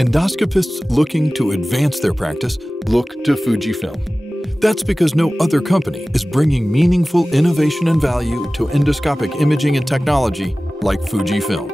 Endoscopists looking to advance their practice look to Fujifilm. That's because no other company is bringing meaningful innovation and value to endoscopic imaging and technology like Fujifilm.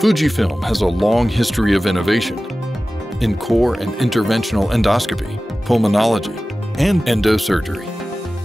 Fujifilm has a long history of innovation in core and interventional endoscopy, pulmonology, and endosurgery.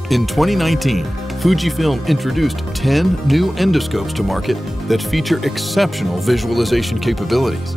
In 2019, Fujifilm introduced 10 new endoscopes to market that feature exceptional visualization capabilities.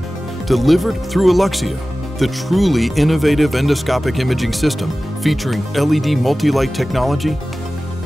Delivered through Eluxeo, the truly innovative endoscopic imaging system featuring LED multi-light technology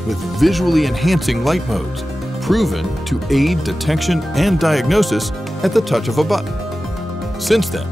with visually enhancing light modes, proven to aid detection and diagnosis at the touch of a button. Since then,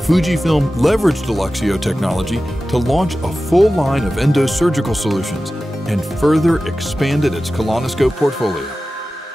Fujifilm leveraged Eluxeo technology to launch a full line of endosurgical solutions and further expanded its colonoscope portfolio.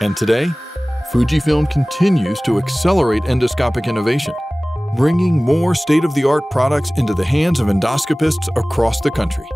And today, Fujifilm continues to accelerate endoscopic innovation, bringing more state-of-the-art products into the hands of endoscopists across the country.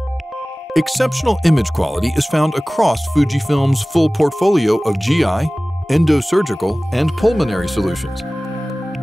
Exceptional image quality is found across Fujifilm's full portfolio of GI, endosurgical, and pulmonary solutions.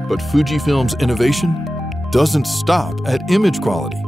But Fujifilm's innovation doesn't stop at image quality.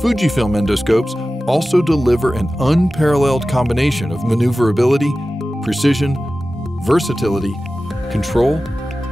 Fujifilm endoscopes also deliver an unparalleled combination of maneuverability, precision, versatility, control,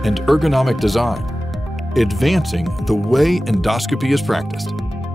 and ergonomic design, advancing the way endoscopy is practiced.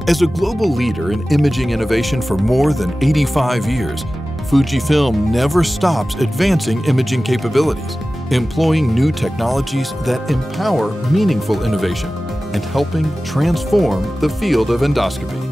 As a global leader in imaging innovation for more than 85 years, Fujifilm never stops advancing imaging capabilities, employing new technologies that empower meaningful innovation and helping transform the field of endoscopy.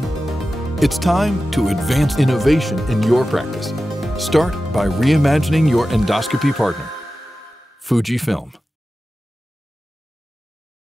It's time to advance innovation in your practice. Start by reimagining your endoscopy partner. Fujifilm.